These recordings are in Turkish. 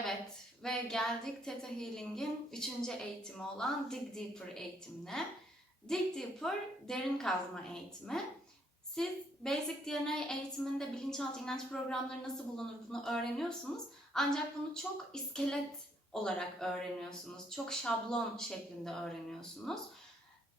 Evet ve geldik Theta Healing'in 3. eğitimi olan Dig Deeper eğitimine. Dig Deeper derin kazma eğitimi. Siz Basic DNA eğitiminde bilinçaltı inanç programları nasıl bulunur bunu öğreniyorsunuz. Ancak bunu çok iskelet olarak öğreniyorsunuz. Çok şablon şeklinde öğreniyorsunuz.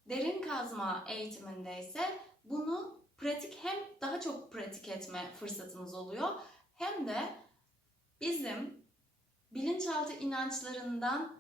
Derin kazma eğitiminde ise bunu pratik hem daha çok pratik etme fırsatınız oluyor hem de bizim bilinçaltı inançlarından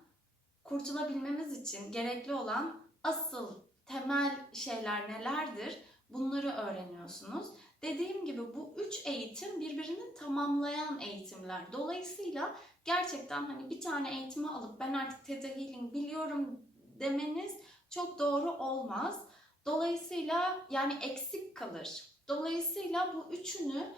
kurtulabilmemiz için gerekli olan asıl temel şeyler nelerdir? Bunları öğreniyorsunuz. Dediğim gibi bu üç eğitim birbirini tamamlayan eğitimler. Dolayısıyla gerçekten hani bir tane eğitimi alıp ben artık Theta Healing biliyorum demeniz çok doğru olmaz. Dolayısıyla yani eksik kalır. Dolayısıyla bu üçünü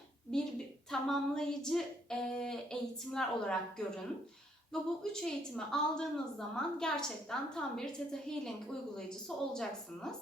bir, tamamlayıcı e, eğitimler olarak görün. Ve bu üç eğitimi aldığınız zaman gerçekten tam bir Theta Healing uygulayıcısı olacaksınız.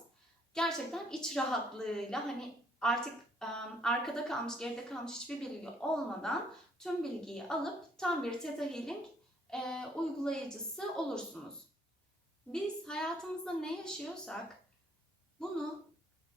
Gerçekten iç rahatlığıyla hani artık um, arkada kalmış, geride kalmış hiçbir bilgi olmadan tüm bilgiyi alıp tam bir Theta Healing e, uygulayıcısı olursunuz. Biz hayatımızda ne yaşıyorsak bunu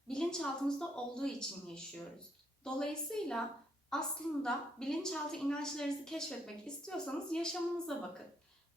bilinçaltımızda olduğu için yaşıyoruz. Dolayısıyla aslında bilinçaltı inançlarınızı keşfetmek istiyorsanız yaşamınıza bakın.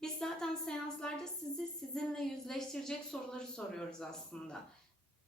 Biz zaten seanslarda sizi sizinle yüzleştirecek soruları soruyoruz aslında.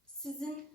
Sizin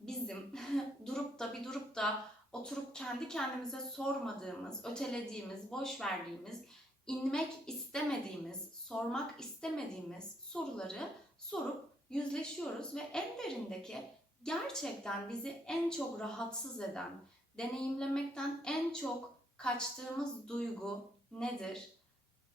bizim durup da bir durup da oturup kendi kendimize sormadığımız, ötelediğimiz, boş verdiğimiz, inmek istemediğimiz, sormak istemediğimiz soruları sorup yüzleşiyoruz ve en derindeki gerçekten bizi en çok rahatsız eden, deneyimlemekten en çok kaçtığımız duygu nedir?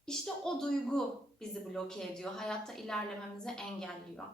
İşte o duygu bizi bloke ediyor, hayatta ilerlememizi engelliyor.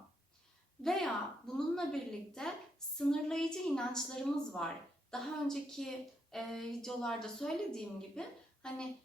Veya bununla birlikte sınırlayıcı inançlarımız var. Daha önceki e, videolarda söylediğim gibi hani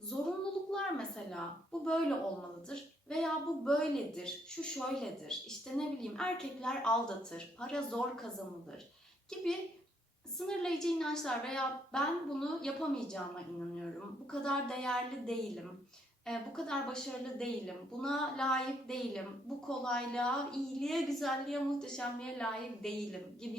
zorunluluklar mesela bu böyle olmalıdır veya bu böyledir, şu şöyledir. İşte ne bileyim erkekler aldatır, para zor kazanılır gibi sınırlayıcı inançlar veya ben bunu yapamayacağıma inanıyorum. Bu kadar değerli değilim. e, Bu kadar başarılı değilim. Buna layık değilim. Bu kolaylığa, iyiliğe, güzelliğe, muhteşemliğe layık değilim gibi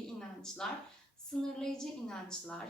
inançlar, sınırlayıcı inançlar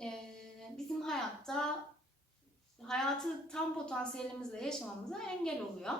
e, bizim hayatta hayatı tam potansiyelimizle yaşamamıza engel oluyor.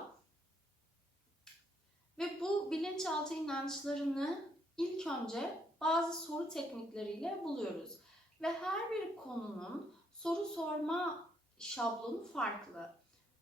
Ve bu bilinçaltı inançlarını ilk önce bazı soru teknikleriyle buluyoruz. Ve her bir konunun soru sorma şablonu farklı.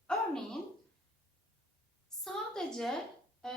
Örneğin sadece e,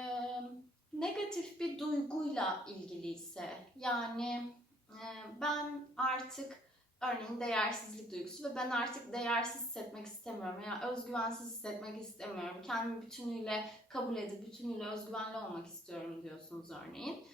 negatif bir duyguyla ilgili ise yani e, ben artık örneğin değersizlik duygusu ve ben artık değersiz hissetmek istemiyorum veya özgüvensiz hissetmek istemiyorum. Kendimi bütünüyle kabul edip bütünüyle özgüvenli olmak istiyorum diyorsunuz örneğin.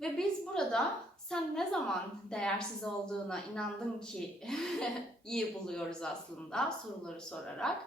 Ve biz burada sen ne zaman değersiz olduğuna inandın ki iyi buluyoruz aslında soruları sorarak.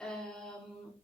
Ee,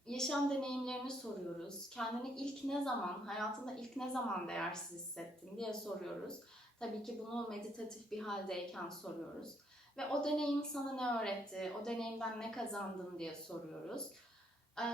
yaşam deneyimlerini soruyoruz. Kendini ilk ne zaman, hayatında ilk ne zaman değersiz hissettin diye soruyoruz. Tabii ki bunu meditatif bir haldeyken soruyoruz. Ve o deneyim sana ne öğretti, o deneyimden ne kazandın diye soruyoruz. Ee,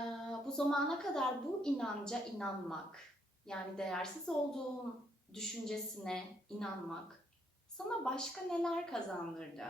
bu zamana kadar bu inanca inanmak, yani değersiz olduğum düşüncesine inanmak sana başka neler kazandırdı?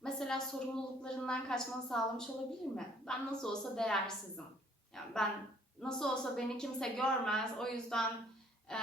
Mesela sorumluluklarından kaçmanı sağlamış olabilir mi? Ben nasıl olsa değersizim. Yani ben nasıl olsa beni kimse görmez. O yüzden e,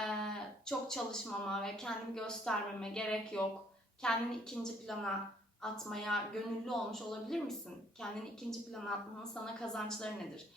çok çalışmama ve kendimi göstermeme gerek yok. Kendini ikinci plana atmaya gönüllü olmuş olabilir misin? Kendini ikinci plana atmanın sana kazançları nedir?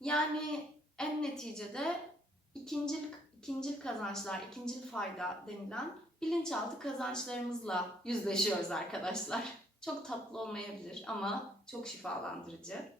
Yani en neticede ikincil, ikincil kazançlar, ikincil fayda denilen bilinçaltı kazançlarımızla yüzleşiyoruz arkadaşlar. Çok tatlı olmayabilir ama çok şifalandırıcı.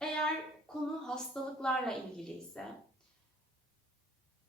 Eğer konu hastalıklarla ilgili ise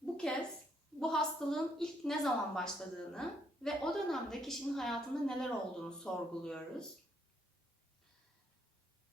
bu kez bu hastalığın ilk ne zaman başladığını ve o dönemde kişinin hayatında neler olduğunu sorguluyoruz.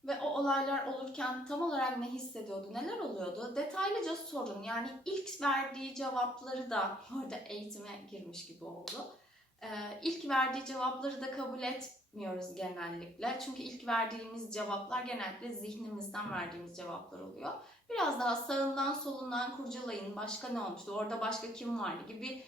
Ve o olaylar olurken tam olarak ne hissediyordu, neler oluyordu detaylıca sorun. Yani ilk verdiği cevapları da orada eğitime girmiş gibi oldu. Ee, ilk verdiği cevapları da kabul etmiyoruz genellikle. Çünkü ilk verdiğimiz cevaplar genellikle zihnimizden verdiğimiz cevaplar oluyor. Biraz daha sağından solundan kurcalayın. Başka ne olmuştu? Orada başka kim vardı gibi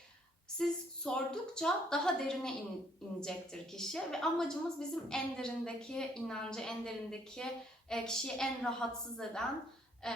siz sordukça daha derine in- inecektir kişi ve amacımız bizim en derindeki inancı, en derindeki e, kişiyi en rahatsız eden e,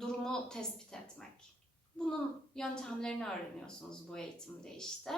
durumu tespit etmek. Bunun yöntemlerini öğreniyorsunuz bu eğitimde işte.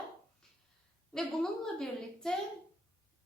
Ve bununla birlikte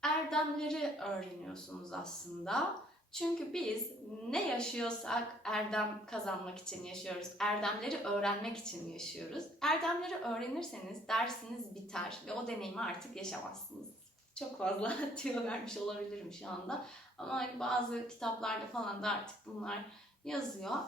erdemleri öğreniyorsunuz aslında. Çünkü biz ne yaşıyorsak erdem kazanmak için yaşıyoruz. Erdemleri öğrenmek için yaşıyoruz. Erdemleri öğrenirseniz dersiniz biter ve o deneyimi artık yaşamazsınız. Çok fazla tüyo vermiş olabilirim şu anda. Ama bazı kitaplarda falan da artık bunlar yazıyor.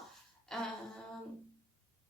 Ee,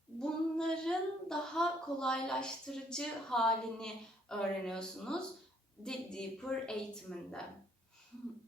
bunların daha kolaylaştırıcı halini öğreniyorsunuz Dig Deeper eğitiminde.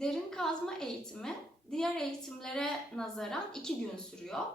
Derin kazma eğitimi diğer eğitimlere nazaran 2 gün sürüyor.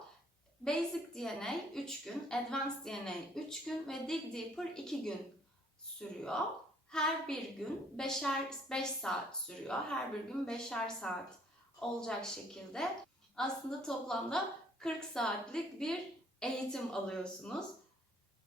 Basic DNA 3 gün, Advanced DNA 3 gün ve Dig Deeper 2 gün sürüyor. Her bir gün 5'er 5 saat sürüyor. Her bir gün 5'er saat olacak şekilde aslında toplamda 40 saatlik bir eğitim alıyorsunuz.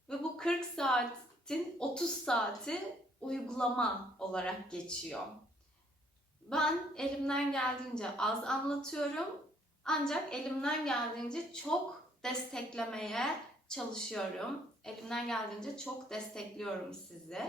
Ve bu 40 saatin 30 saati uygulama olarak geçiyor. Ben elimden geldiğince az anlatıyorum. Ancak elimden geldiğince çok desteklemeye çalışıyorum. Elimden geldiğince çok destekliyorum sizi.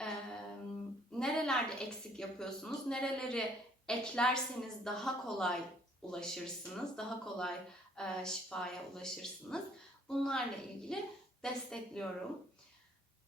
Ee, nerelerde eksik yapıyorsunuz? Nereleri eklerseniz daha kolay ulaşırsınız. Daha kolay e, şifaya ulaşırsınız. Bunlarla ilgili destekliyorum.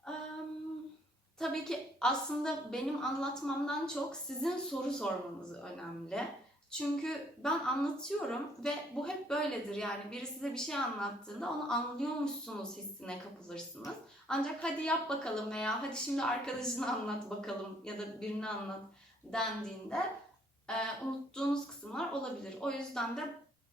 Um, tabii ki aslında benim anlatmamdan çok sizin soru sormanız önemli. Çünkü ben anlatıyorum ve bu hep böyledir yani biri size bir şey anlattığında onu anlıyormuşsunuz hissine kapılırsınız. Ancak hadi yap bakalım veya hadi şimdi arkadaşını anlat bakalım ya da birini anlat dendiğinde e, unuttuğunuz kısımlar olabilir. O yüzden de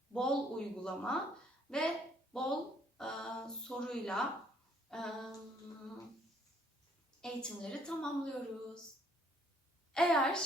bol uygulama ve bol e, soruyla e, eğitimleri tamamlıyoruz. Eğer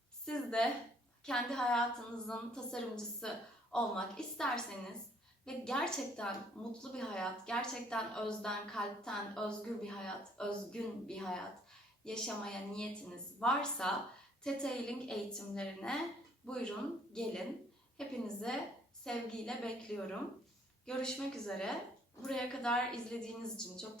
siz de kendi hayatınızın tasarımcısı olmak isterseniz ve gerçekten mutlu bir hayat, gerçekten özden, kalpten özgür bir hayat, özgün bir hayat yaşamaya niyetiniz varsa Healing eğitimlerine buyurun gelin. Hepinizi sevgiyle bekliyorum. Görüşmek üzere. Buraya kadar izlediğiniz için çok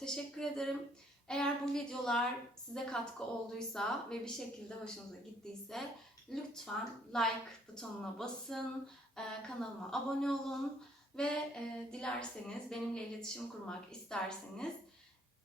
teşekkür ederim. Eğer bu videolar size katkı olduysa ve bir şekilde hoşunuza gittiyse lütfen like butonuna basın, e, kanalıma abone olun ve e, dilerseniz benimle iletişim kurmak isterseniz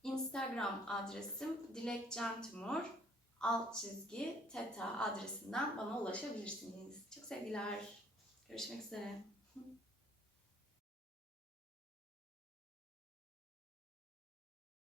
Instagram adresim Dilek Cantimur alt çizgi teta adresinden bana ulaşabilirsiniz. Çok sevgiler. Görüşmek üzere.